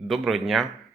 Доброго дня.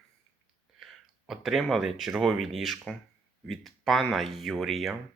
Отримали чергове ліжко від пана Юрія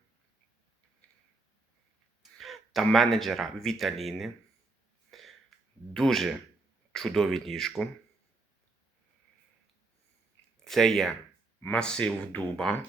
та менеджера Віталіни. Дуже чудове ліжко. Це є масив дуба.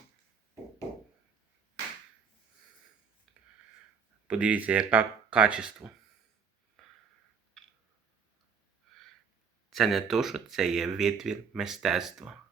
Подивіться, яке качество. Це не то, що це є витвір мистецтва.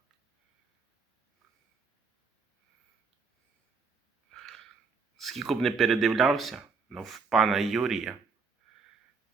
Скільки б не передивлявся, но в пана Юрія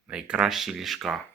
найкращі ліжка.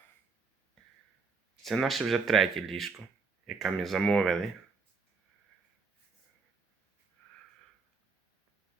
Це наше вже третє ліжко, яке ми замовили.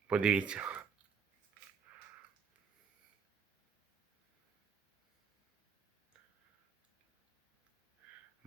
Подивіться.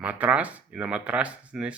Матрас і на матрасник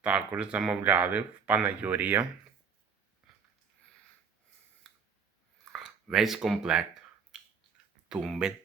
також замовляли в пана Юрія. Весь комплект. Тумби.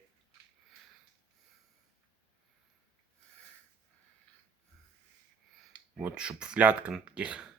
От шуфлятка на таких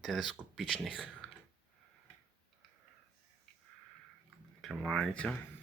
телескопічних. Відкривається.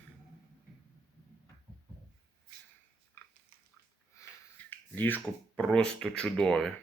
Ліжко просто чудове.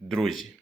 Друзі,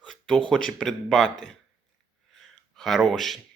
хто хоче придбати хороші,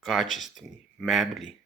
качественні меблі,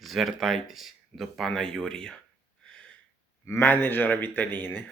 звертайтесь до пана Юрія, менеджера Віталіни.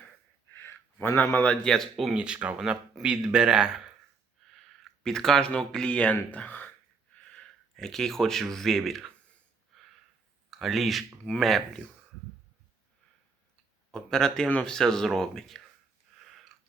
Вона молодець, умнічка, вона підбере під кожного клієнта, який хоче вибір ліжк, меблів. Оперативно все зробить.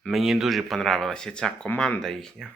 Мені дуже понравилася ця команда їхня.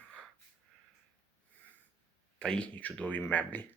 Та їхні чудові меблі.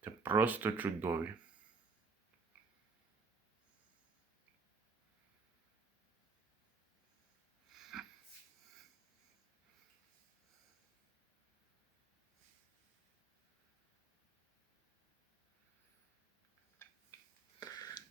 Це просто чудові.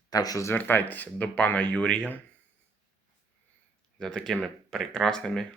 Так що звертайтеся до пана Юрія за такими прекрасними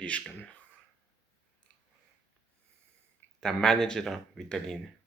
ліжками та менеджера Віталіни.